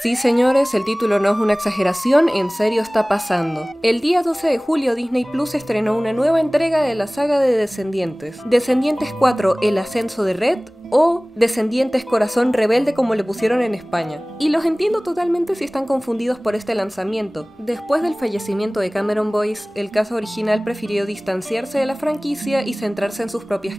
Sí, señores, el título no es una exageración, en serio está pasando. El día 12 de julio Disney Plus estrenó una nueva entrega de la saga de Descendientes. Descendientes 4, El ascenso de Red o Descendientes Corazón Rebelde como le pusieron en España. Y los entiendo totalmente si están confundidos por este lanzamiento. Después del fallecimiento de Cameron Boyce, el caso original prefirió distanciarse de la franquicia y centrarse en sus propias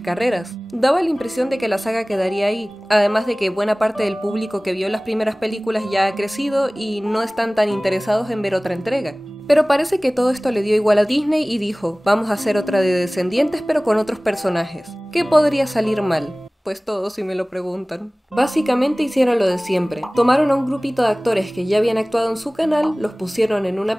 carreras. Daba la impresión de que la saga quedaría ahí, además de que buena parte del público que vio las primeras películas ya crecido y no están tan interesados en ver otra entrega. Pero parece que todo esto le dio igual a Disney y dijo, vamos a hacer otra de Descendientes pero con otros personajes. ¿Qué podría salir mal? Pues todo si me lo preguntan. Básicamente hicieron lo de siempre. Tomaron a un grupito de actores que ya habían actuado en su canal, los pusieron en una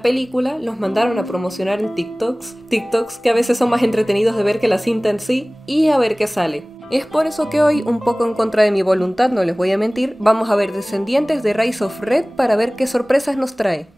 película, los mandaron a promocionar en TikToks, TikToks que a veces son más entretenidos de ver que la cinta en sí, y a ver qué sale. Es por eso que hoy, un poco en contra de mi voluntad, no les voy a mentir, vamos a ver Descendientes de Rise of Red para ver qué sorpresas nos trae.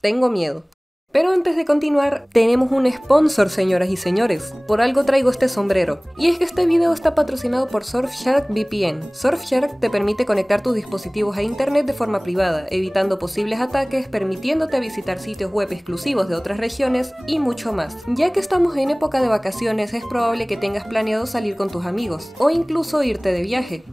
Tengo miedo. Pero antes de continuar, tenemos un sponsor, señoras y señores. Por algo traigo este sombrero. Y es que este video está patrocinado por Surfshark VPN. Surfshark te permite conectar tus dispositivos a internet de forma privada, evitando posibles ataques, permitiéndote visitar sitios web exclusivos de otras regiones y mucho más. Ya que estamos en época de vacaciones, es probable que tengas planeado salir con tus amigos, o incluso irte de viaje.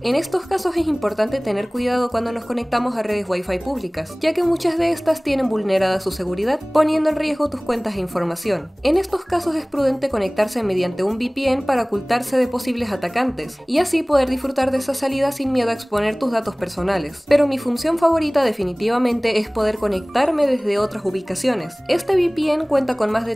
En estos casos es importante tener cuidado cuando nos conectamos a redes Wi-Fi públicas, ya que muchas de estas tienen vulnerada su seguridad, poniendo en riesgo tus cuentas e información. En estos casos es prudente conectarse mediante un VPN para ocultarse de posibles atacantes, y así poder disfrutar de esa salida sin miedo a exponer tus datos personales. Pero mi función favorita definitivamente es poder conectarme desde otras ubicaciones. Este VPN cuenta con más de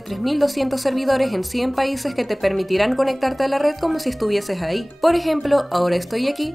3200 servidores en 100 países que te permitirán conectarte a la red como si estuvieses ahí. Por ejemplo, ahora estoy aquí,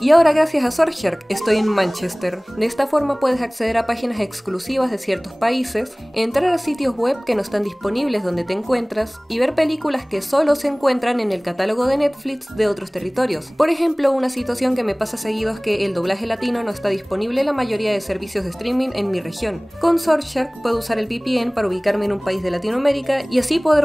y ahora gracias a Surfshark estoy en Manchester. De esta forma puedes acceder a páginas exclusivas de ciertos países, entrar a sitios web que no están disponibles donde te encuentras y ver películas que solo se encuentran en el catálogo de Netflix de otros territorios. Por ejemplo, una situación que me pasa seguido es que el doblaje latino no está disponible en la mayoría de servicios de streaming en mi región. Con Surfshark puedo usar el VPN para ubicarme en un país de Latinoamérica y así poder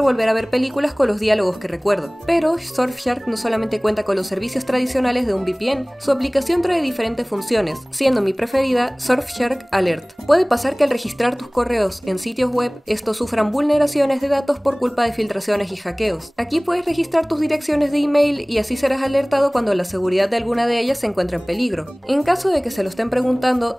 volver a ver películas con los diálogos que recuerdo. Pero Surfshark no solamente cuenta con los servicios tradicionales de un VPN, su aplicación trae diferentes funciones, siendo mi preferida Surfshark Alert. Puede pasar que al registrar tus correos en sitios web, estos sufran vulneraciones de datos por culpa de filtraciones y hackeos. Aquí puedes registrar tus direcciones de email y así serás alertado cuando la seguridad de alguna de ellas se encuentre en peligro. En caso de que se lo estén preguntando,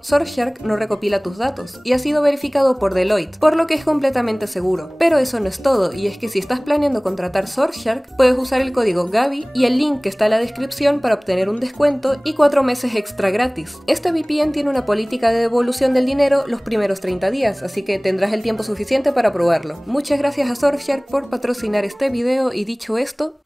Surfshark no recopila tus datos y ha sido verificado por Deloitte, por lo que es completamente seguro. Pero eso no es todo, y es que si estás planeando contratar Surfshark, puedes usar el código GABI y el link que está en la descripción para obtener un descuento y 4 meses extra gratis. Este VPN tiene una política de devolución del dinero los primeros 30 días, así que tendrás el tiempo suficiente para probarlo. Muchas gracias a Surfshark por patrocinar este video y dicho esto,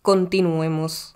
continuemos.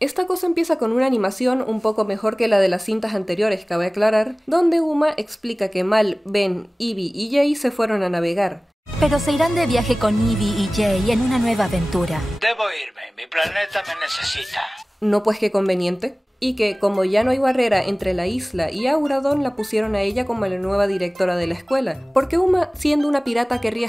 Esta cosa empieza con una animación un poco mejor que la de las cintas anteriores, cabe aclarar, donde Uma explica que Mal, Ben, Ivy y Jay se fueron a navegar. Pero se irán de viaje con Ivy y Jay en una nueva aventura. Debo irme, mi planeta me necesita. No pues qué conveniente. Y que como ya no hay barrera entre la isla y Auradon, la pusieron a ella como la nueva directora de la escuela. Porque Uma, siendo una pirata, querría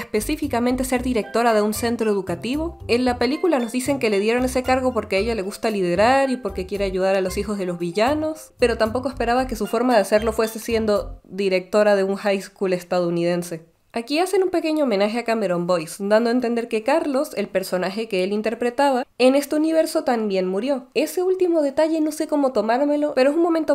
específicamente ser directora de un centro educativo. En la película nos dicen que le dieron ese cargo porque a ella le gusta liderar y porque quiere ayudar a los hijos de los villanos. Pero tampoco esperaba que su forma de hacerlo fuese siendo directora de un high school estadounidense. Aquí hacen un pequeño homenaje a Cameron Boyce, dando a entender que Carlos, el personaje que él interpretaba, en este universo también murió. Ese último detalle no sé cómo tomármelo, pero es un momento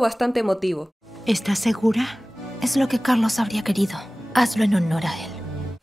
bastante emotivo. ¿Estás segura? Es lo que Carlos habría querido. Hazlo en honor a él.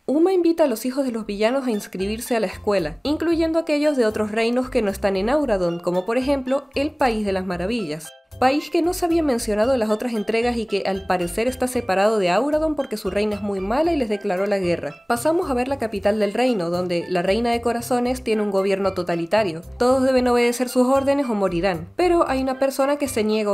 Uma invita a los hijos de los villanos a inscribirse a la escuela, incluyendo aquellos de otros reinos que no están en Auradon, como por ejemplo el País de las Maravillas país que no se había mencionado en las otras entregas y que al parecer está separado de Auradon porque su reina es muy mala y les declaró la guerra. Pasamos a ver la capital del reino, donde la reina de corazones tiene un gobierno totalitario. Todos deben obedecer sus órdenes o morirán, pero hay una persona que se niega a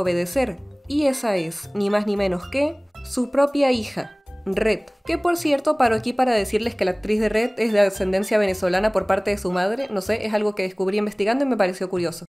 obedecer, y esa es, ni más ni menos que, su propia hija, Red, que por cierto paro aquí para decirles que la actriz de Red es de ascendencia venezolana por parte de su madre, no sé, es algo que descubrí investigando y me pareció curioso.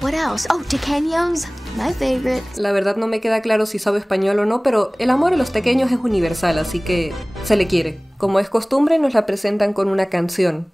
What else? Oh, tequeños, my favorite. La verdad no me queda claro si sabe español o no, pero el amor a los pequeños es universal, así que se le quiere. Como es costumbre, nos la presentan con una canción.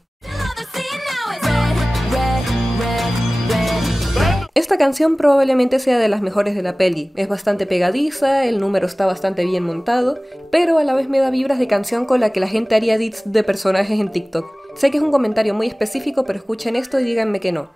Esta canción probablemente sea de las mejores de la peli. Es bastante pegadiza, el número está bastante bien montado, pero a la vez me da vibras de canción con la que la gente haría edits de personajes en TikTok. Sé que es un comentario muy específico, pero escuchen esto y díganme que no.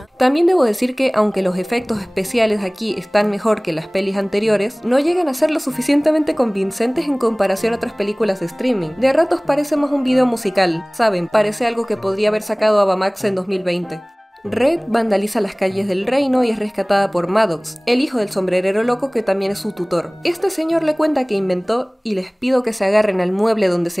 También debo decir que, aunque los efectos especiales aquí están mejor que las pelis anteriores, no llegan a ser lo suficientemente convincentes en comparación a otras películas de streaming. De ratos parece más un video musical, saben, parece algo que podría haber sacado Abamax en 2020. Red vandaliza las calles del reino y es rescatada por Maddox, el hijo del sombrerero loco que también es su tutor. Este señor le cuenta que inventó, y les pido que se agarren al mueble donde se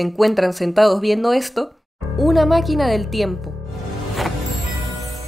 encuentran sentados viendo esto, una máquina del tiempo.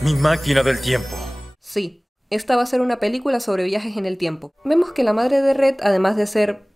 Mi máquina del tiempo. Sí, esta va a ser una película sobre viajes en el tiempo. Vemos que la madre de Red, además de ser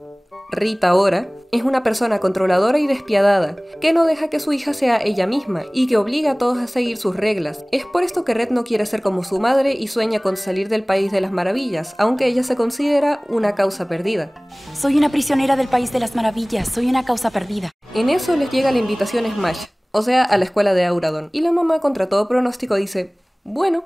Rita ahora, es una persona controladora y despiadada, que no deja que su hija sea ella misma y que obliga a todos a seguir sus reglas. Es por esto que Red no quiere ser como su madre y sueña con salir del País de las Maravillas, aunque ella se considera una causa perdida. Soy una prisionera del País de las Maravillas, soy una causa perdida. En eso les llega la invitación Smash, o sea, a la escuela de Auradon. Y la mamá, contra todo pronóstico, dice, bueno,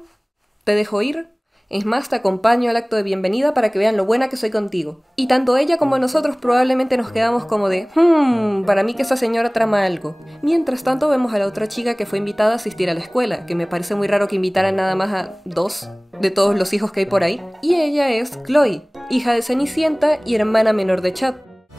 te dejo ir. Es más, te acompaño al acto de bienvenida para que vean lo buena que soy contigo. Y tanto ella como nosotros probablemente nos quedamos como de, hmm, para mí que esa señora trama algo. Mientras tanto vemos a la otra chica que fue invitada a asistir a la escuela, que me parece muy raro que invitaran nada más a dos de todos los hijos que hay por ahí. Y ella es Chloe, hija de Cenicienta y hermana menor de Chad.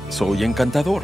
Soy encantador.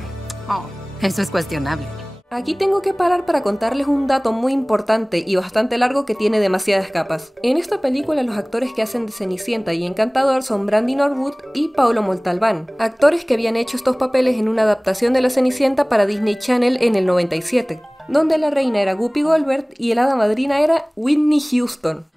Oh, eso es cuestionable. Aquí tengo que parar para contarles un dato muy importante y bastante largo que tiene demasiadas capas. En esta película los actores que hacen de Cenicienta y Encantador son Brandy Norwood y Paolo Montalbán, actores que habían hecho estos papeles en una adaptación de la Cenicienta para Disney Channel en el 97, donde la reina era Guppy Goldberg y el hada madrina era Whitney Houston.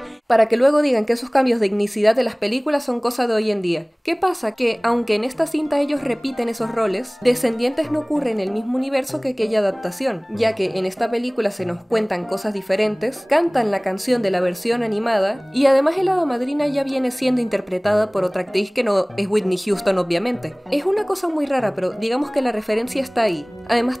Para que luego digan que esos cambios de etnicidad de las películas son cosas de hoy en día. ¿Qué pasa? Que aunque en esta cinta ellos repiten esos roles, Descendientes no ocurre en el mismo universo que aquella adaptación, ya que en esta película se nos cuentan cosas diferentes, cantan la canción de la versión animada y además el hada madrina ya viene siendo interpretada por otra actriz que no es Whitney Houston obviamente. Es una cosa muy rara, pero digamos que la referencia está ahí. Además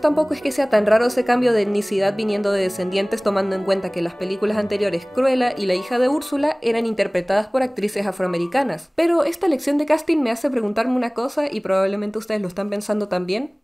tampoco es que sea tan raro ese cambio de etnicidad viniendo de Descendientes tomando en cuenta que las películas anteriores Cruella y la hija de Úrsula eran interpretadas por actrices afroamericanas. Pero esta lección de casting me hace preguntarme una cosa y probablemente ustedes lo están pensando también.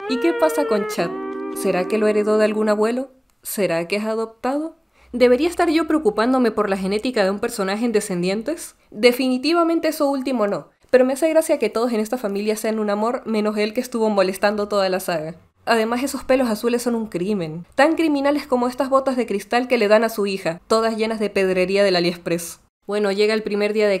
¿Y qué pasa con Chad? ¿Será que lo heredó de algún abuelo? ¿Será que es adoptado? ¿Debería estar yo preocupándome por la genética de un personaje en Descendientes? Definitivamente eso último no, pero me hace gracia que todos en esta familia sean un amor menos él que estuvo molestando toda la saga. Además, esos pelos azules son un crimen, tan criminales como estas botas de cristal que le dan a su hija, todas llenas de pedrería del AliExpress. Bueno, llega el primer día de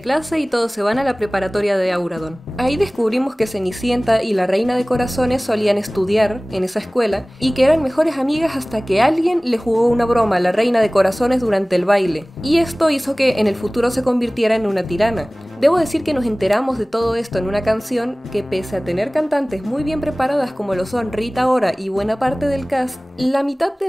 clase y todos se van a la preparatoria de Auradon. Ahí descubrimos que Cenicienta y la Reina de Corazones solían estudiar en esa escuela y que eran mejores amigas hasta que alguien le jugó una broma a la Reina de Corazones durante el baile. Y esto hizo que en el futuro se convirtiera en una tirana. Debo decir que nos enteramos de todo esto en una canción que pese a tener cantantes muy bien preparadas como lo son Rita Ora y buena parte del cast, la mitad de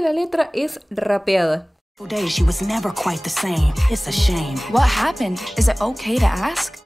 la letra es rapeada.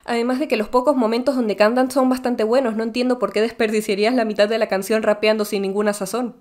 Además de que los pocos momentos donde cantan son bastante buenos, no entiendo por qué desperdiciarías la mitad de la canción rapeando sin ninguna sazón.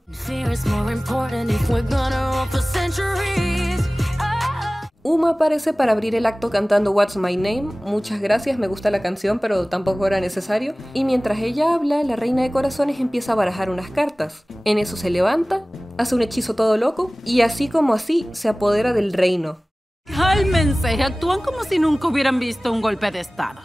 Uma aparece para abrir el acto cantando What's My Name, muchas gracias, me gusta la canción, pero tampoco era necesario. Y mientras ella habla, la reina de corazones empieza a barajar unas cartas. En eso se levanta, hace un hechizo todo loco, y así como así se apodera del reino. Cálmense, actúan como si nunca hubieran visto un golpe de estado.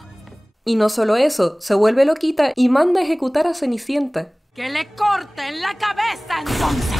Y no solo eso, se vuelve loquita y manda a ejecutar a Cenicienta. ¡Que le corten la cabeza entonces!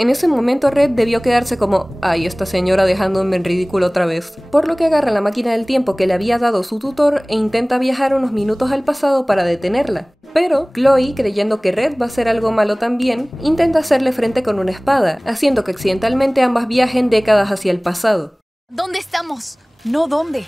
En ese momento Red debió quedarse como, ay, esta señora dejándome en ridículo otra vez, por lo que agarra la máquina del tiempo que le había dado su tutor e intenta viajar unos minutos al pasado para detenerla. Pero Chloe, creyendo que Red va a hacer algo malo también, intenta hacerle frente con una espada, haciendo que accidentalmente ambas viajen décadas hacia el pasado. ¿Dónde estamos? No, ¿dónde?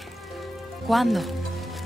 ¿Cuándo?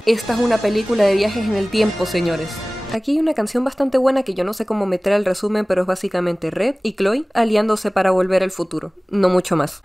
Esta es una película de viajes en el tiempo, señores. Aquí hay una canción bastante buena que yo no sé cómo meter al resumen, pero es básicamente Red y Chloe aliándose para volver al futuro. No mucho más.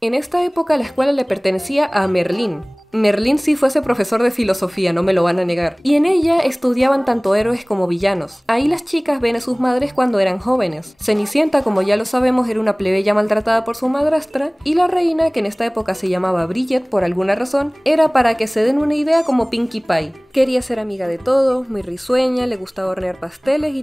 En esta época la escuela le pertenecía a Merlín, Merlín sí fuese profesor de filosofía, no me lo van a negar. Y en ella estudiaban tanto héroes como villanos. Ahí las chicas ven a sus madres cuando eran jóvenes. Cenicienta, como ya lo sabemos, era una plebeya maltratada por su madrastra. Y la reina, que en esta época se llamaba Bridget por alguna razón, era para que se den una idea como Pinkie Pie. Quería ser amiga de todos, muy risueña, le gustaba hornear pasteles y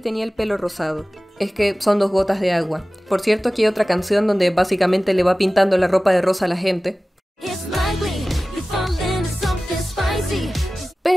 tenía el pelo rosado es que son dos gotas de agua. Por cierto, aquí hay otra canción donde básicamente le va pintando la ropa de rosa a la gente.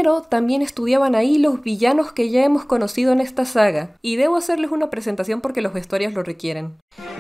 Pero también estudiaban ahí los villanos que ya hemos conocido en esta saga, y debo hacerles una presentación porque los vestuarios lo requieren.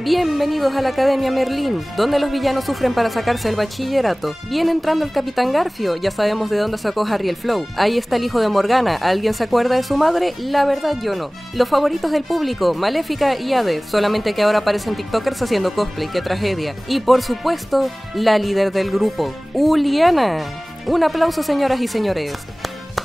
Bienvenidos a la Academia Merlín, donde los villanos sufren para sacarse el bachillerato. Viene entrando el Capitán Garfio, ya sabemos de dónde sacó Harry el Flow. Ahí está el hijo de Morgana, ¿alguien se acuerda de su madre? La verdad yo no. Los favoritos del público, Maléfica y Ade, solamente que ahora aparecen TikTokers haciendo cosplay, qué tragedia. Y por supuesto, la líder del grupo, Uliana. Un aplauso señoras y señores.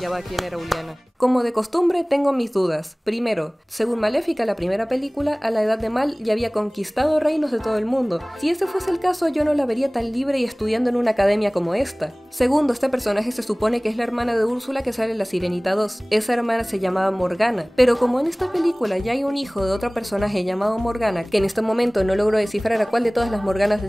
Ya va quién era Uliana. Como de costumbre, tengo mis dudas. Primero, según Maléfica, la primera película, a la edad de Mal ya había conquistado reinos de todo el mundo. Si ese fuese el caso, yo no la vería tan libre y estudiando en una academia como esta. Segundo, este personaje se supone que es la hermana de Úrsula que sale en La Sirenita 2. Esa hermana se llamaba Morgana. Pero como en esta película ya hay un hijo de otro personaje llamado Morgana, que en este momento no logro descifrar a cuál de todas las Morganas de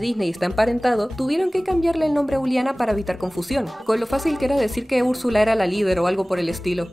Disney está emparentado, tuvieron que cambiarle el nombre a Uliana para evitar confusión. Con lo fácil que era decir que Úrsula era la líder o algo por el estilo.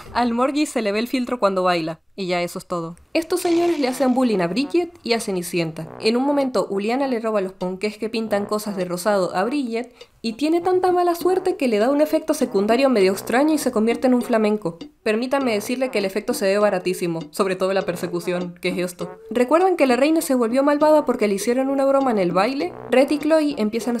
Al Morgi se le ve el filtro cuando baila. Y ya eso es todo. Estos señores le hacen bullying a Bridget y a Cenicienta. En un momento, Uliana le roba los ponques que pintan cosas de rosado a Bridget y tiene tanta mala suerte que le da un efecto secundario medio extraño y se convierte en un flamenco. Permítanme decirle que el efecto se ve baratísimo, sobre todo la persecución, que es esto. ¿Recuerdan que la reina se volvió malvada porque le hicieron una broma en el baile? Red y Chloe empiezan a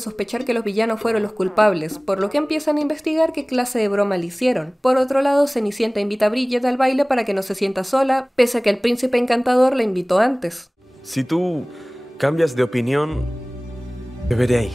sospechar que los villanos fueron los culpables, por lo que empiezan a investigar qué clase de broma le hicieron. Por otro lado, Cenicienta invita a Bridget al baile para que no se sienta sola pese a que el príncipe encantador la invitó antes. Si tú cambias de opinión, beberé ahí.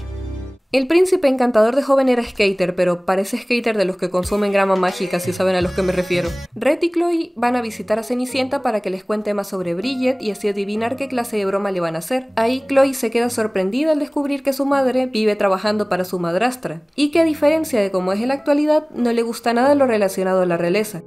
El príncipe encantador de joven era skater, pero parece skater de los que consumen grama mágica, si saben a los que me refiero. Red y Chloe van a visitar a Cenicienta para que les cuente más sobre Bridget y así adivinar qué clase de broma le van a hacer. Ahí Chloe se queda sorprendida al descubrir que su madre vive trabajando para su madrastra, y que a diferencia de como es en la actualidad, no le gusta nada lo relacionado a la realeza.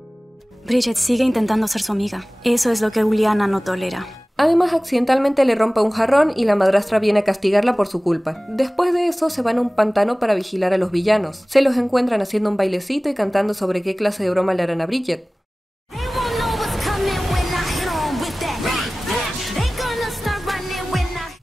Bridget sigue intentando ser su amiga. Eso es lo que Juliana no tolera. Además, accidentalmente le rompe un jarrón y la madrastra viene a castigarla por su culpa. Después de eso, se van a un pantano para vigilar a los villanos. Se los encuentran haciendo un bailecito y cantando sobre qué clase de broma le harán a Bridget.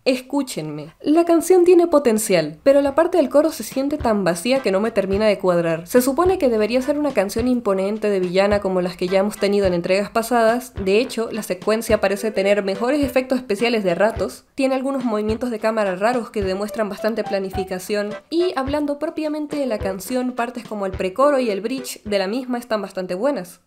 Escúchenme. La canción tiene potencial, pero la parte del coro se siente tan vacía que no me termina de cuadrar. Se supone que debería ser una canción imponente de villana como las que ya hemos tenido en entregas pasadas. De hecho, la secuencia parece tener mejores efectos especiales de ratos, tiene algunos movimientos de cámara raros que demuestran bastante planificación y hablando propiamente de la canción, partes como el precoro y el bridge de la misma están bastante buenas.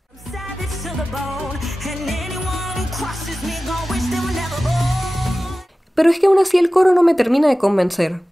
Pero es que aún así el coro no me termina de convencer.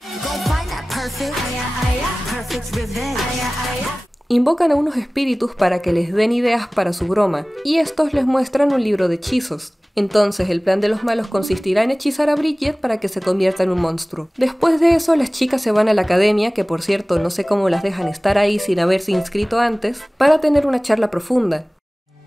Invocan a unos espíritus para que les den ideas para su broma, y estos les muestran un libro de hechizos. Entonces el plan de los malos consistirá en hechizar a Bridget para que se convierta en un monstruo. Después de eso, las chicas se van a la academia, que por cierto no sé cómo las dejan estar ahí sin haberse inscrito antes, para tener una charla profunda.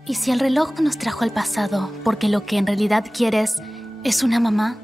¿Y si el reloj nos trajo al pasado porque lo que en realidad quieres es una mamá?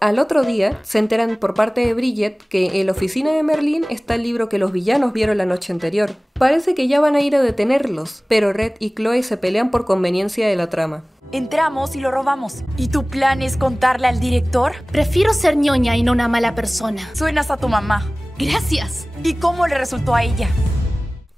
Al otro día, se enteran por parte de Bridget que en la oficina de Merlin está el libro que los villanos vieron la noche anterior. Parece que ya van a ir a detenerlos, pero Red y Chloe se pelean por conveniencia de la trama. Entramos y lo robamos. ¿Y tu plan es contarle al director? Prefiero ser ñoña y no una mala persona. Suenas a tu mamá. Gracias. ¿Y cómo le resultó a ella?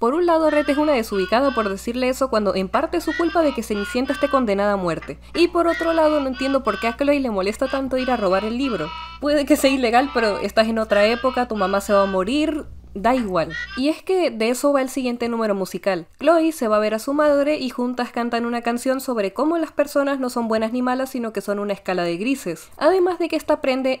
Por un lado, Red es una desubicada por decirle eso cuando en parte es su culpa de que Cenicienta esté condenada a muerte. Y por otro lado, no entiendo por qué a Chloe le molesta tanto ir a robar el libro. Puede que sea ilegal, pero estás en otra época, tu mamá se va a morir, da igual. Y es que de eso va el siguiente número musical. Chloe se va a ver a su madre y juntas cantan una canción sobre cómo las personas no son buenas ni malas, sino que son una escala de grises. Además de que esta aprende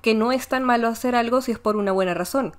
que no es tan malo hacer algo si es por una buena razón.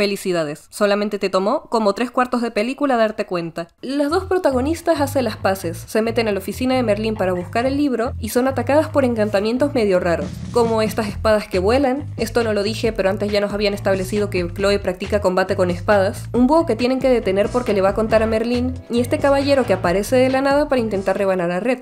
Felicidades, solamente te tomó como tres cuartos de película darte cuenta. Las dos protagonistas hacen las paces, se meten a la oficina de Merlín para buscar el libro y son atacadas por encantamientos medio raros, como estas espadas que vuelan, esto no lo dije pero antes ya nos habían establecido que Chloe practica combate con espadas, un búho que tienen que detener porque le va a contar a Merlín y este caballero que aparece de la nada para intentar rebanar a Red.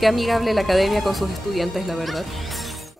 Qué amigable la academia con sus estudiantes, la verdad.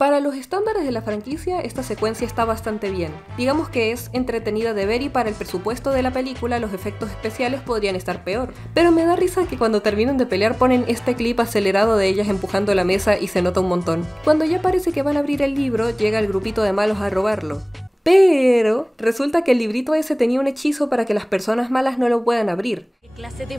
Para los estándares de la franquicia, esta secuencia está bastante bien. Digamos que es entretenida de ver y para el presupuesto de la película los efectos especiales podrían estar peor. Pero me da risa que cuando terminan de pelear ponen este clip acelerado de ellas empujando la mesa y se nota un montón. Cuando ya parece que van a abrir el libro, llega el grupito de malos a robarlo. Pero resulta que el librito ese tenía un hechizo para que las personas malas no lo puedan abrir. ¿Qué clase de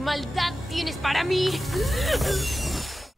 maldad tienes para mí?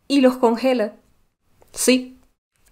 Y los congela. Sí,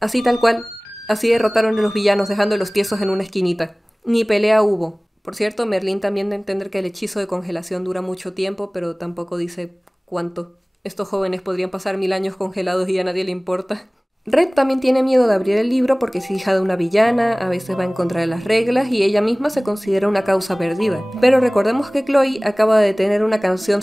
Así tal cual. Así derrotaron a los villanos dejando los tiesos en una esquinita. Ni pelea hubo. Por cierto, Merlín también de entender que el hechizo de congelación dura mucho tiempo, pero tampoco dice cuánto. Estos jóvenes podrían pasar mil años congelados y a nadie le importa. Red también tiene miedo de abrir el libro porque es hija de una villana, a veces va en contra de las reglas y ella misma se considera una causa perdida. Pero recordemos que Chloe acaba de tener una canción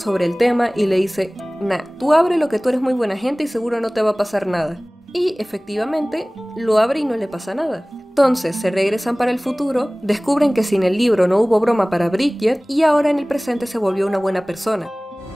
sobre el tema y le dice, nah, tú abre lo que tú eres muy buena gente y seguro no te va a pasar nada y efectivamente lo abre y no le pasa nada. Entonces se regresan para el futuro, descubren que sin el libro no hubo broma para Bridget y ahora en el presente se volvió una buena persona.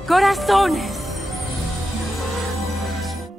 ¡Corazones!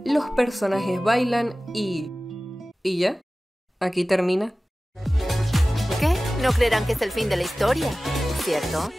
Los personajes bailan y... ¿Y ya? ¿Aquí termina? ¿Qué? No creerán que es el fin de la historia, ¿cierto?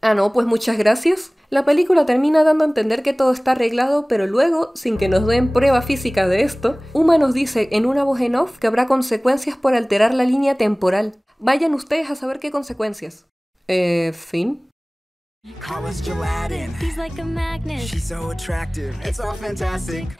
Ah, no, pues muchas gracias. La película termina dando a entender que todo está arreglado, pero luego, sin que nos den prueba física de esto, Uma nos dice en una voz en off que habrá consecuencias por alterar la línea temporal. Vayan ustedes a saber qué consecuencias. Eh, fin.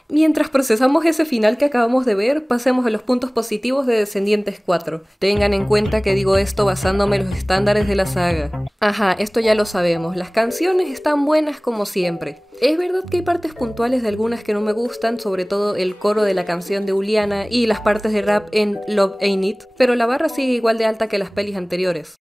Mientras procesamos ese final que acabamos de ver, pasemos a los puntos positivos de Descendientes 4. Tengan en cuenta que digo esto basándome en los estándares de la saga. Ajá, esto ya lo sabemos, las canciones están buenas como siempre. Es verdad que hay partes puntuales de algunas que no me gustan, sobre todo el coro de la canción de Uliana y las partes de rap en Love Ain't It, pero la barra sigue igual de alta que las pelis anteriores.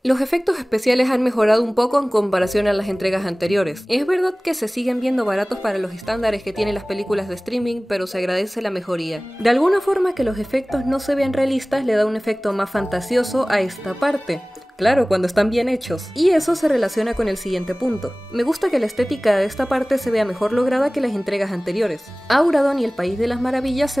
Los efectos especiales han mejorado un poco en comparación a las entregas anteriores. Es verdad que se siguen viendo baratos para los estándares que tienen las películas de streaming, pero se agradece la mejoría. De alguna forma que los efectos no se vean realistas le da un efecto más fantasioso a esta parte. Claro, cuando están bien hechos. Y eso se relaciona con el siguiente punto. Me gusta que la estética de esta parte se vea mejor lograda que las entregas anteriores. Auradon y el País de las Maravillas se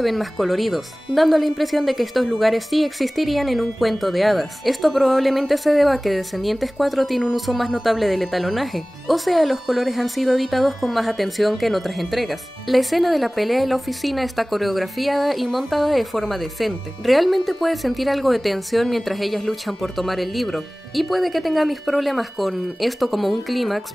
ven más coloridos, dando la impresión de que estos lugares sí existirían en un cuento de hadas. Esto probablemente se deba a que Descendientes 4 tiene un uso más notable del etalonaje, o sea, los colores han sido editados con más atención que en otras entregas. La escena de la pelea en la oficina está coreografiada y montada de forma decente. Realmente puedes sentir algo de tensión mientras ellas luchan por tomar el libro, y puede que tenga mis problemas con esto como un clímax,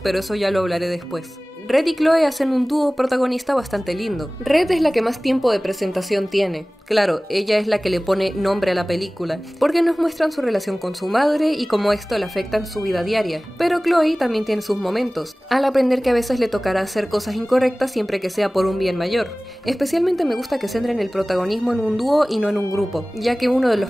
pero eso ya lo hablaré después. Red y Chloe hacen un dúo protagonista bastante lindo. Red es la que más tiempo de presentación tiene. Claro, ella es la que le pone nombre a la película, porque nos muestran su relación con su madre y cómo esto le afecta en su vida diaria. Pero Chloe también tiene sus momentos, al aprender que a veces le tocará hacer cosas incorrectas siempre que sea por un bien mayor. Especialmente me gusta que centren el protagonismo en un dúo y no en un grupo, ya que uno de los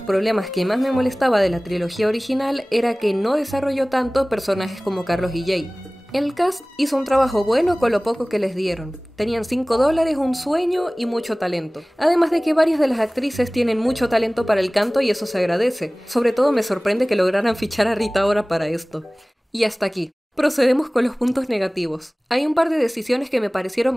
problemas que más me molestaba de la trilogía original era que no desarrolló tanto personajes como Carlos y Jay. El cast hizo un trabajo bueno con lo poco que les dieron. Tenían 5 dólares, un sueño y mucho talento. Además de que varias de las actrices tienen mucho talento para el canto y eso se agradece. Sobre todo me sorprende que lograran fichar a Rita ahora para esto. Y hasta aquí. Procedemos con los puntos negativos. Hay un par de decisiones que me parecieron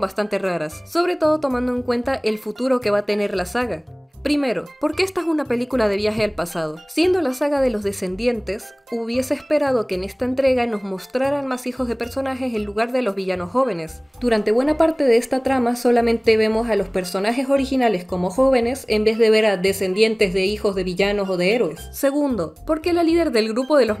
bastante raras, sobre todo tomando en cuenta el futuro que va a tener la saga. Primero, ¿por qué esta es una película de viaje al pasado? Siendo la saga de los descendientes, hubiese esperado que en esta entrega nos mostraran más hijos de personajes en lugar de los villanos jóvenes. Durante buena parte de esta trama solamente vemos a los personajes originales como jóvenes en vez de ver a descendientes de hijos de villanos o de héroes. Segundo, ¿por qué la líder del grupo de los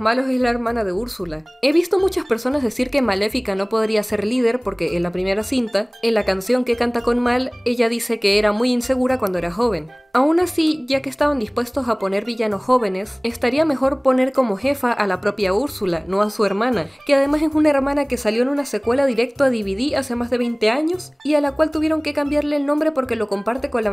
malos es la hermana de Úrsula? He visto muchas personas decir que Maléfica no podría ser líder porque en la primera cinta, en la canción que canta con Mal, ella dice que era muy insegura cuando era joven. Aún así, ya que estaban dispuestos a poner villanos jóvenes, estaría mejor poner como jefa a la propia Úrsula, no a su hermana, que además es una hermana que salió en una secuela directo a DVD hace más de 20 años y a la cual tuvieron que cambiarle el nombre porque lo comparte con la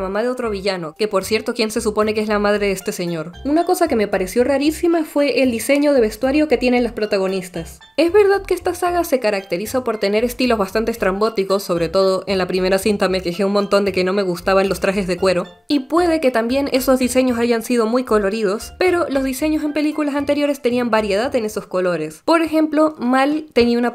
mamá de otro villano, que por cierto, ¿quién se supone que es la madre de este señor? Una cosa que me pareció rarísima fue el diseño de vestuario que tienen las protagonistas. Es verdad que esta saga se caracteriza por tener estilos bastante estrambóticos, sobre todo en la primera cinta me quejé un montón de que no me gustaban los trajes de cuero, y puede que también esos diseños hayan sido muy coloridos, pero los diseños en películas anteriores tenían variedad en esos colores. Por ejemplo, Mal tenía una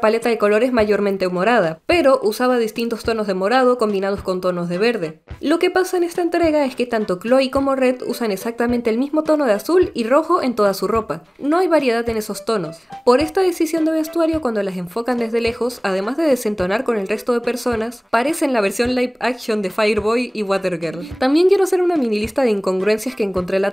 paleta de colores mayormente morada, pero usaba distintos tonos de morado combinados con tonos de verde. Lo que pasa en esta entrega es que tanto Chloe como Red usan exactamente el mismo tono de azul y rojo en toda su ropa. No hay variedad en esos tonos. Por esta decisión de vestuario, cuando las enfocan desde lejos, además de desentonar con el resto de personas, parecen la versión live action de Fireboy y Watergirl. También quiero hacer una mini lista de incongruencias que encontré en la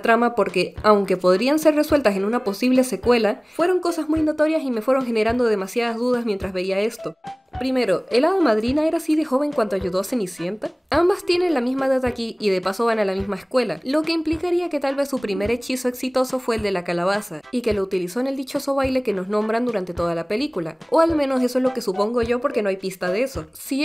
trama porque, aunque podrían ser resueltas en una posible secuela, fueron cosas muy notorias y me fueron generando demasiadas dudas mientras veía esto. Primero, ¿el hada madrina era así de joven cuando ayudó a Cenicienta? Ambas tienen la misma edad aquí y de paso van a la misma escuela, lo que implicaría que tal vez su primer hechizo exitoso fue el de la calabaza, y que lo utilizó en el dichoso baile que nos nombran durante toda la película, o al menos eso es lo que supongo yo porque no hay pista de eso. Si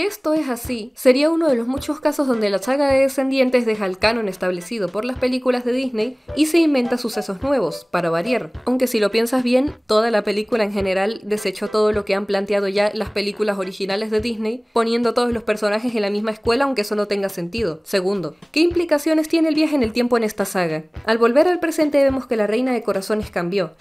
esto es así, sería uno de los muchos casos donde la saga de descendientes deja el canon establecido por las películas de Disney y se inventa sucesos nuevos, para variar. Aunque si lo piensas bien, toda la película en general desechó todo lo que han planteado ya las películas originales de Disney, poniendo todos los personajes en la misma escuela aunque eso no tenga sentido. Segundo, ¿qué implicaciones tiene el viaje en el tiempo en esta saga? Al volver al presente vemos que la Reina de Corazones cambió.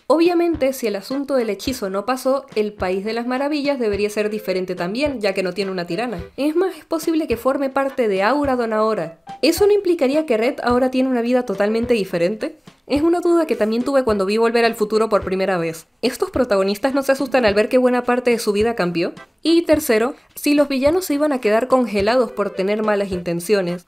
Obviamente, si el asunto del hechizo no pasó, el País de las Maravillas debería ser diferente también, ya que no tiene una tirana. Es más, es posible que forme parte de Aura Donahora. ¿Eso no implicaría que Red ahora tiene una vida totalmente diferente? Es una duda que también tuve cuando vi Volver al Futuro por primera vez. ¿Estos protagonistas no se asustan al ver que buena parte de su vida cambió? Y tercero, si los villanos se iban a quedar congelados por tener malas intenciones,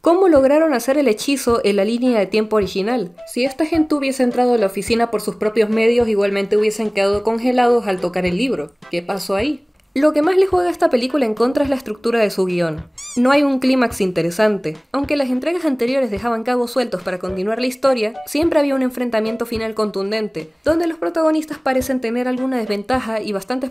¿cómo lograron hacer el hechizo en la línea de tiempo original? Si esta gente hubiese entrado a la oficina por sus propios medios, igualmente hubiesen quedado congelados al tocar el libro. ¿Qué pasó ahí? Lo que más le juega a esta película en contra es la estructura de su guion. No hay un clímax interesante. Aunque las entregas anteriores dejaban cabos sueltos para continuar la historia, siempre había un enfrentamiento final contundente, donde los protagonistas parecen tener alguna desventaja y bastantes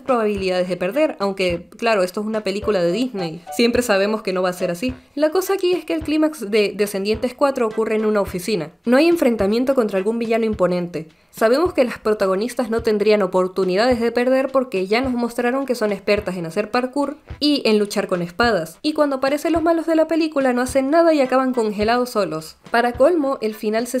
probabilidades de perder, aunque, claro, esto es una película de Disney. Siempre sabemos que no va a ser así. La cosa aquí es que el clímax de Descendientes 4 ocurre en una oficina. No hay enfrentamiento contra algún villano imponente. Sabemos que las protagonistas no tendrían oportunidades de perder porque ya nos mostraron que son expertas en hacer parkour y en luchar con espadas. Y cuando aparecen los malos de la película no hacen nada y acaban congelados solos. Para colmo, el final se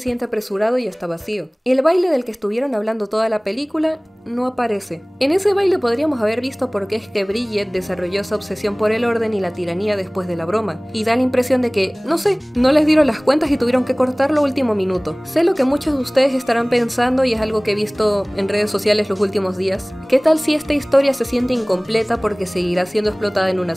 siente apresurado y está vacío. El baile del que estuvieron hablando toda la película no aparece. En ese baile podríamos haber visto por qué es que Bridget desarrolló esa obsesión por el orden y la tiranía después de la broma. Y da la impresión de que, no sé, no les dieron las cuentas y tuvieron que cortarlo último minuto. Sé lo que muchos de ustedes estarán pensando y es algo que he visto en redes sociales los últimos días. ¿Qué tal si esta historia se siente incompleta porque seguirá siendo explotada en una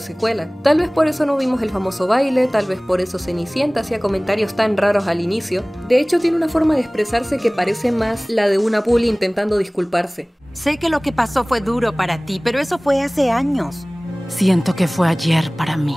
secuela? Tal vez por eso no vimos el famoso baile, tal vez por eso Cenicienta hacía comentarios tan raros al inicio. De hecho, tiene una forma de expresarse que parece más la de una puli intentando disculparse. Sé que lo que pasó fue duro para ti, pero eso fue hace años. Siento que fue ayer para mí.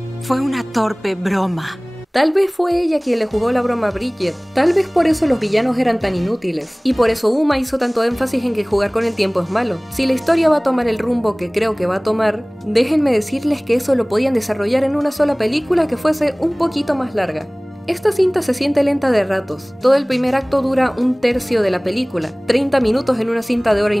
Fue una torpe broma. Tal vez fue ella quien le jugó la broma a Bridget, tal vez por eso los villanos eran tan inútiles, y por eso Uma hizo tanto énfasis en que jugar con el tiempo es malo. Si la historia va a tomar el rumbo que creo que va a tomar, déjenme decirles que eso lo podían desarrollar en una sola película que fuese un poquito más larga. Esta cinta se siente lenta de ratos. Todo el primer acto dura un tercio de la película, 30 minutos en una cinta de hora y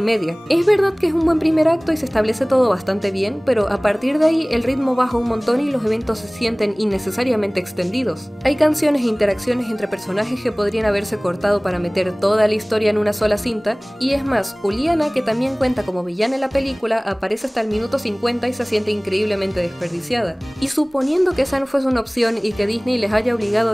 media. Es verdad que es un buen primer acto y se establece todo bastante bien, pero a partir de ahí el ritmo baja un montón y los eventos se sienten innecesariamente extendidos. Hay canciones e interacciones entre personajes que podrían haberse cortado para meter toda la historia en una sola cinta, y es más, Juliana, que también cuenta como villana en la película, aparece hasta el minuto 50 y se siente increíblemente desperdiciada. Y suponiendo que esa no fuese una opción y que Disney les haya obligado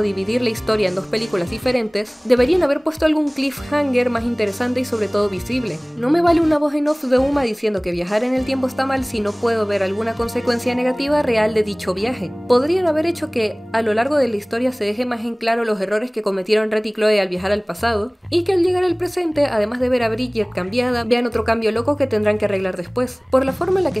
dividir la historia en dos películas diferentes, deberían haber puesto algún cliffhanger más interesante y sobre todo visible. No me vale una voz en off de Uma diciendo que viajar en el tiempo está mal si no puedo ver alguna consecuencia negativa real de dicho viaje. Podrían haber hecho que a lo largo de la historia se deje más en claro los errores que cometieron Red y Chloe al viajar al pasado, y que al llegar al presente, además de ver a Bridget cambiada, vean otro cambio loco que tendrán que arreglar después. Por la forma en la que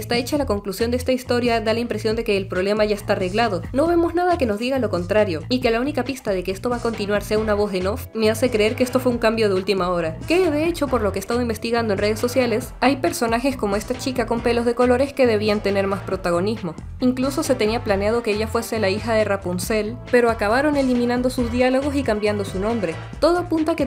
está hecha la conclusión de esta historia, da la impresión de que el problema ya está arreglado. No vemos nada que nos diga lo contrario, y que la única única pista de que esto va a continuar sea una voz en off me hace creer que esto fue un cambio de última hora. Que de hecho, por lo que he estado investigando en redes sociales, hay personajes como esta chica con pelos de colores que debían tener más protagonismo. Incluso se tenía planeado que ella fuese la hija de Rapunzel, pero acabaron eliminando sus diálogos y cambiando su nombre. Todo apunta a que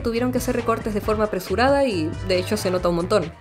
tuvieron que hacer recortes de forma apresurada y de hecho se nota un montón.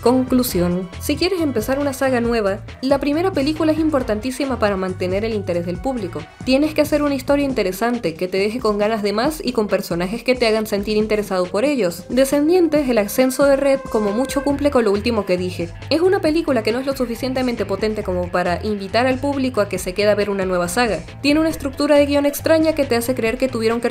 Conclusión. Si quieres empezar una saga nueva, la primera película es importantísima para mantener el interés del público. Tienes que hacer una historia interesante, que te deje con ganas de más y con personajes que te hagan sentir interesado por ellos. Descendientes, el ascenso de Red como mucho cumple con lo último que dije. Es una película que no es lo suficientemente potente como para invitar al público a que se quede a ver una nueva saga. Tiene una estructura de guion extraña que te hace creer que tuvieron que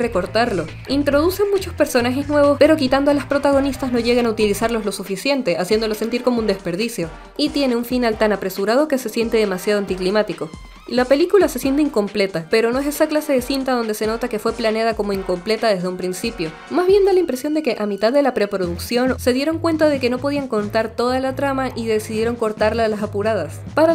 recortarlo. Introducen muchos personajes nuevos, pero quitando a las protagonistas no llegan a utilizarlos lo suficiente, haciéndolos sentir como un desperdicio, y tiene un final tan apresurado que se siente demasiado anticlimático. La película se siente incompleta, pero no es esa clase de cinta donde se nota que fue planeada como incompleta desde un principio. Más bien da la impresión de que a mitad de la preproducción se dieron cuenta de que no podían contar toda la trama y decidieron cortarla a las apuradas. Para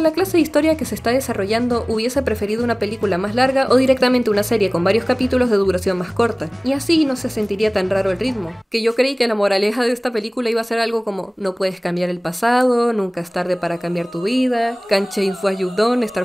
la clase de historia que se está desarrollando hubiese preferido una película más larga o directamente una serie con varios capítulos de duración más corta, y así no se sentiría tan raro el ritmo. Que yo creí que la moraleja de esta película iba a ser algo como no puedes cambiar el pasado, nunca es tarde para cambiar tu vida, can't change what you've done, estar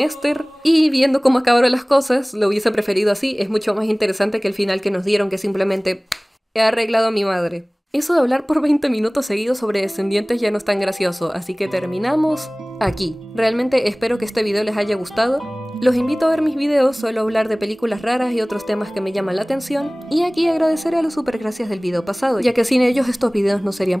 makes y viendo cómo acabaron las cosas, lo hubiese preferido así. Es mucho más interesante que el final que nos dieron, que simplemente he arreglado a mi madre. Eso de hablar por 20 minutos seguidos sobre descendientes ya no es tan gracioso, así que terminamos aquí. Realmente espero que este video les haya gustado. Los invito a ver mis videos, suelo hablar de películas raras y otros temas que me llaman la atención, y aquí agradeceré a los supergracias del video pasado, ya que sin ellos estos videos no serían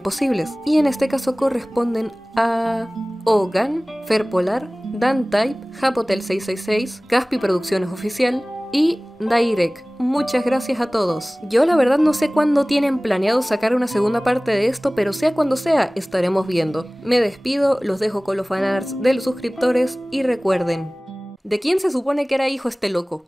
posibles, y en este caso corresponden a Ogan, Ferpolar, Dan Type, Japotel 666, Caspi Producciones Oficial y Dairek. Muchas gracias a todos. Yo la verdad no sé cuándo tienen planeado sacar una segunda parte de esto, pero sea cuando sea, estaremos viendo. Me despido, los dejo con los fanarts de los suscriptores y recuerden, ¿de quién se supone que era hijo este loco?